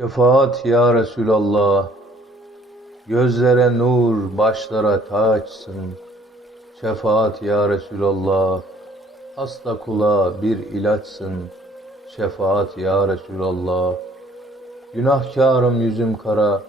Şefaat ya Resulallah, gözlere nur, başlara taçsın. Şefaat ya Resulallah, hasta kula bir ilaçsın. Şefaat ya Resulallah, günahkarım yüzüm kara,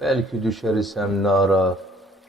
belki düşer isem nara,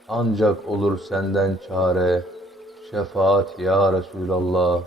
ancak olur senden çare. Şefaat ya Resulallah,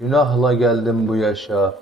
günahla geldim bu yaşa,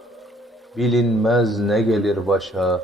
Bilinmez ne gelir başa,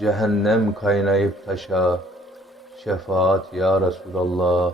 cehennem kaynayıp taşa, şefaat ya Resulallah.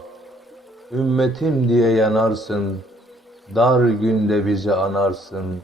Ümmetim diye yanarsın, dar günde bizi anarsın,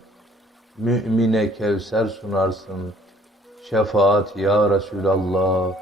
mümine kevser sunarsın, şefaat ya Resulallah.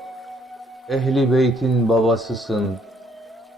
Ehli beytin babasısın,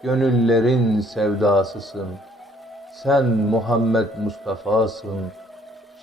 gönüllerin sevdasısın, sen Muhammed Mustafa'sın,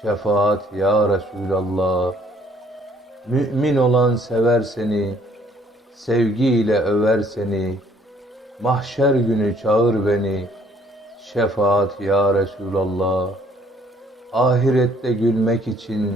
Şefaat ya Resulallah. Mümin olan sever seni, sevgiyle över seni. Mahşer günü çağır beni. Şefaat ya Resulallah. Ahirette gülmek için,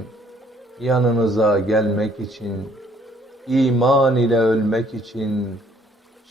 yanınıza gelmek için, iman ile ölmek için.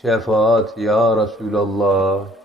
Şefaat ya Resulallah.